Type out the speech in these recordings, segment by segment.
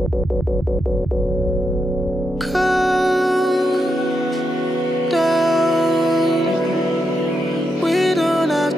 Come closer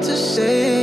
to me, babe. I know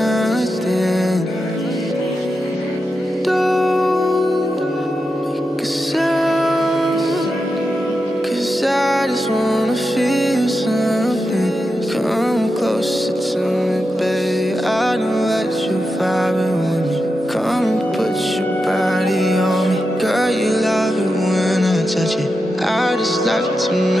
that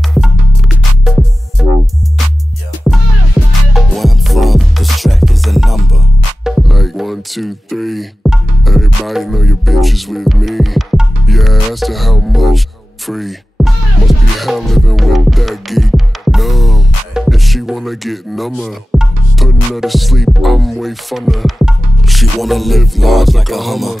wanna live large like a Hummer.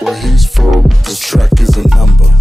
Where he's from, this track is a number.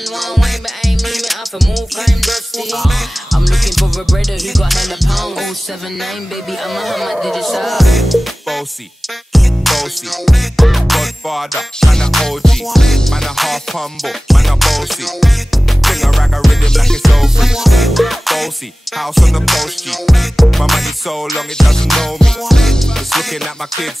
kids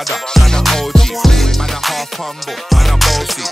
harder. Man a OG, man a half humble, man a bossy.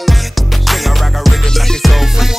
Bring a rag a rhythm like it's old free.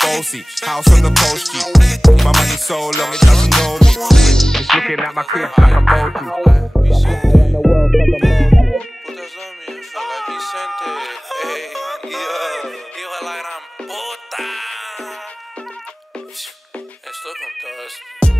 Bossy, house on the post G. My money so long it doesn't know me. It's looking at my crib like I'm bossy.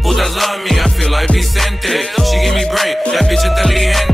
Putas love me, I feel like Vicente. She give me brain, that bitch intelligent.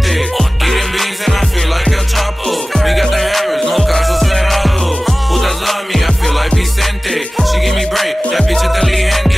give me brain. That bitch inteligente.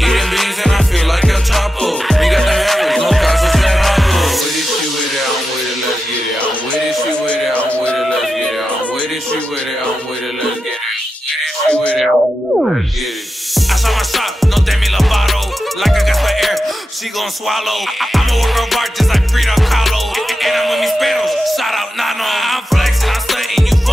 Eating beans and I feel like El Chapo. We got the Harris, no casos at all. With it, she with it, I'm with it, let's get it. I'm with it, she with it, I'm with it, let's get it. I'm with it, she with it, I'm with it, let's get it. I'm with it, she with it, I'm with it, let's get it. I saw my shot, no Demi Lovato. Like I got the air, she gon' swallow. I- I'm a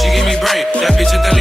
She give me brain. That bitch at the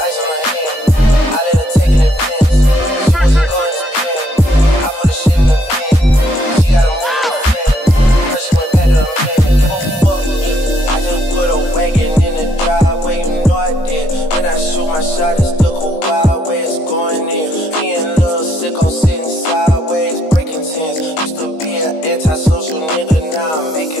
now, make it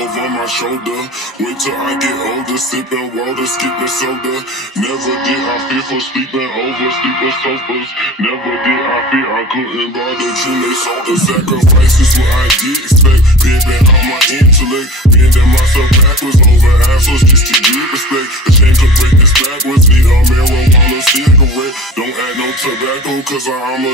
over my shoulder. Wait till I get older, sipping water, skipping soda. Never did I fear for sleeping over sleeping sofas. Never did I fear I couldn't bother to make The Sacrifices what I did expect. Pimping out my intellect, bending myself backwards over assholes just to get respect. The chain could break this backwards. Need a marijuana cigarette. Don't add no tobacco, cause I'ma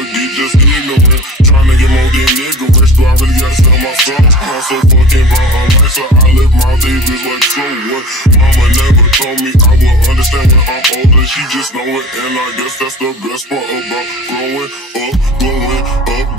get just ignorant. Trying to get more than nigga rich, do I really gotta sell my soul? I'm so fucking brown, I'm so I live my babies like so what? Mama never told me I will understand when I'm older. She just know it, and I guess that's the best part about growing up, growing up.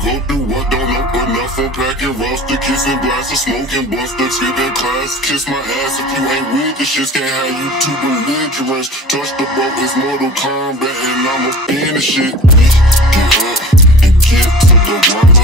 Go through what don't know enough for packing roster, kissing glasses, smoking blunts, skipping class. Kiss my ass if you ain't with the shits, can't have you too belligerent. Touch the boat, it's Mortal Kombat, and I'ma finish it. Get up and get to the water.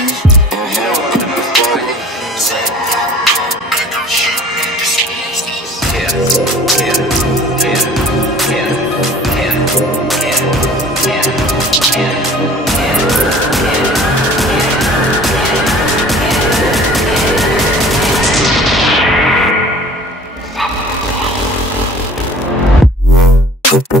Do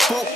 You